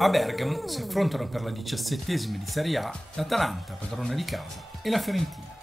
A Bergamo si affrontano per la diciassettesima di Serie A l'Atalanta, padrona di casa, e la Fiorentina.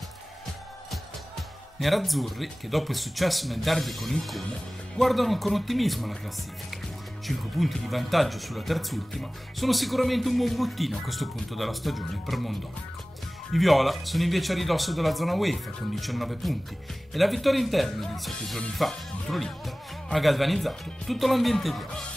Nerazzurri, che dopo il successo nel derby con il Come, guardano con ottimismo la classifica. 5 punti di vantaggio sulla terzultima sono sicuramente un buon bottino a questo punto della stagione per Mondonico. I Viola sono invece a ridosso della zona UEFA con 19 punti e la vittoria interna di 7 giorni fa contro l'Inter ha galvanizzato tutto l'ambiente viola.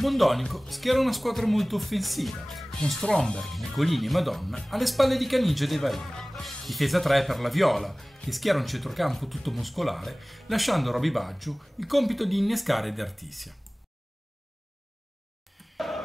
Mondonico schiera una squadra molto offensiva, con Stromberg, Nicolini e Madonna alle spalle di Canigia e De Varia. Difesa 3 per la Viola, che schiera un centrocampo tutto muscolare, lasciando a Roby Baggio il compito di innescare De Artisia.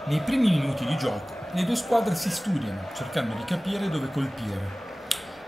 Nei primi minuti di gioco, le due squadre si studiano, cercando di capire dove colpire.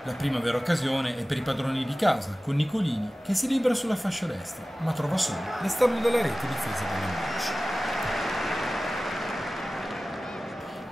La prima vera occasione è per i padroni di casa, con Nicolini, che si libera sulla fascia destra, ma trova solo l'esterno della rete difesa dall'Ambroci.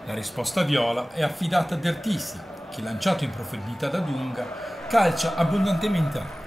La risposta viola è affidata a Dertisi, che lanciato in profondità da Dunga, calcia abbondantemente alto.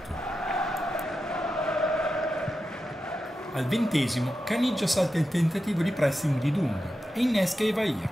Al ventesimo, Caniggia salta il tentativo di pressing di Dunga e innesca Evair.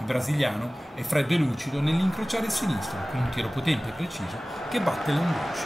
Il brasiliano è freddo e lucido nell'incrociare il sinistro con un tiro potente e preciso che batte l'Ambroci.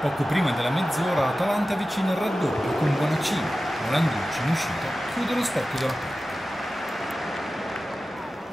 Poco prima della mezz'ora l'Atalanta avvicina il raddoppio con Bonaccini, ma Landucci in uscita chiude lo specchio della porta.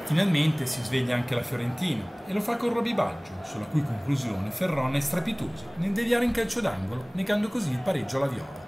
Finalmente si sveglia anche la Fiorentina e lo fa con Roby Baggio, sulla cui conclusione Ferron è strepitoso nel deviare in calcio d'angolo, negando così il pareggio alla Viola.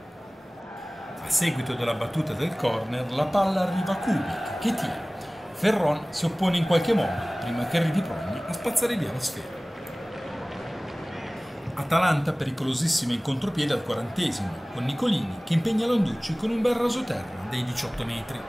A seguito della battuta del corner, la palla arriva a Kubik, che tira. Ferron si oppone in qualche modo, prima che arrivi Progni a spazzare via la sfera. Atalanta pericolosissima in contropiede al quarantesimo, con Nicolini che impegna Landucci con un bel rasoterra dei 18 metri.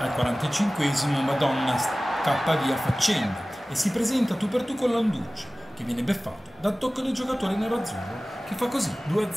Al 45esimo Madonna scappa via faccenda e si presenta tu per tu con Landucci, che viene beffato dal tocco del giocatore nero-azzurro, che fa così 2-0.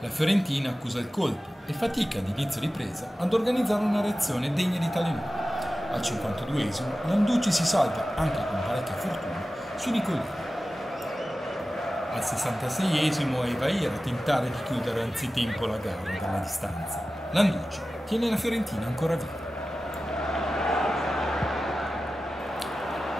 La Fiorentina accusa il colpo e fatica ad inizio ripresa ad organizzare una reazione degna di tale nome. Al 52esimo Landucci si salva, anche con parecchia fortuna, su Nicolini. Al 66esimo è Evair a tentare di chiudere anzitempo la gara dalla distanza. Landucci tiene la Fiorentina ancora viva.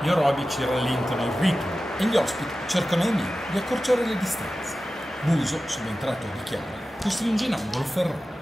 Gli orobici rallentano il ritmo e gli ospiti cercano almeno di accorciare le distanze. Buso, subentrato di Chiara, costringe in angolo Ferraro.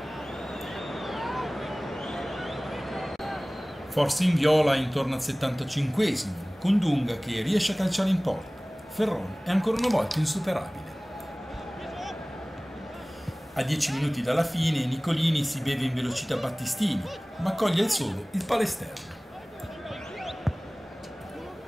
Forse in viola intorno al 75esimo, con Dunga che riesce a calciare in porta. Ferron è ancora una volta insuperabile. A 10 minuti dalla fine Nicolini si beve in velocità Battistini, ma coglie al solo il palesterno.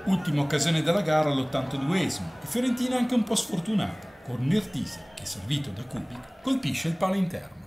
Ultima occasione della gara all'82esimo e Fiorentina anche un po' sfortunata, con un Ertisi che, servito da Kubik, colpisce il palo interno.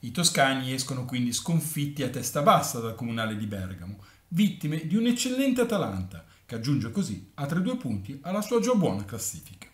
I toscani escono quindi sconfitti a testa bassa dal comunale di Bergamo, vittime di un eccellente Atalanta, che aggiunge così altri due punti alla sua già buona classifica.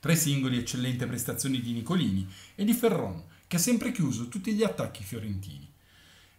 Tre singoli eccellenti prestazioni di Nicolini e di Ferron, che ha sempre chiuso tutti gli attacchi fiorentini.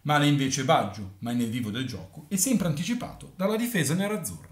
Male invece Baggio, mai nel vivo del gioco, e sempre anticipato dalla difesa nerazzurra.